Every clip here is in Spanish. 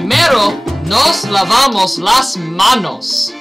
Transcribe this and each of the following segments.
Primero, nos lavamos las manos.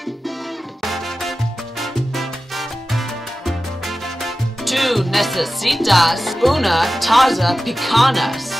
Tú necesitas una taza picanas.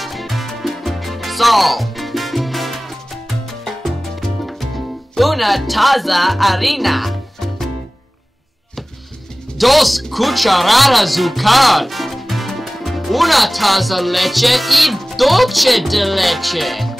Sal. Una taza harina. Dos cucharadas azúcar. Una taza leche y dulce de leche.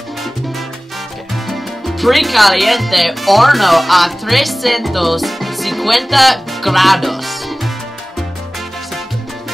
Precaliente horno a 350 grados.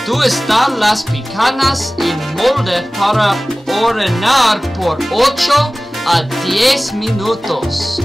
Tú están las picanas en molde para hornear por 8 a 10 minutos.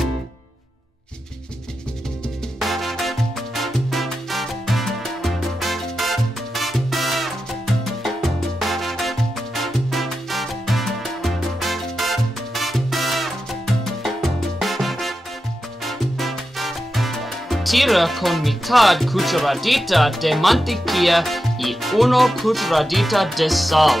Tira con mitad cucharadita de mantequilla y una cucharadita de sal.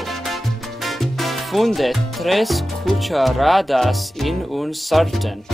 Funde tres cucharadas en un sartén.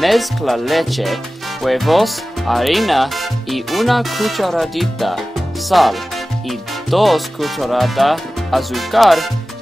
Mezcla leche, huevos, harina y una cucharadita sal y dos cucharadas azúcar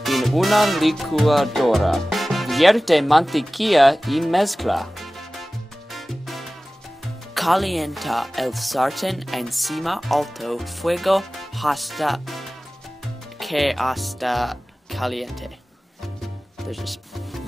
en una licuadora. Vierte mantequilla y mezcla. Calienta el sartén encima alto fuego hasta que hasta caliente.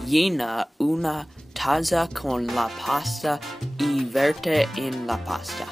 Llena una taza con la pasta y verte en la pasta.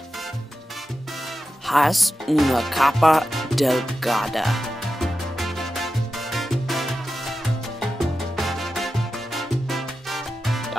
Haz una capa delgada.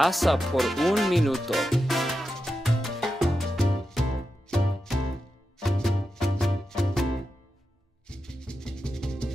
Asa por un minuto.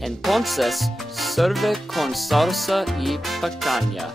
Entonces, sirve con salsa y picanha.